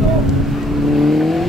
うん。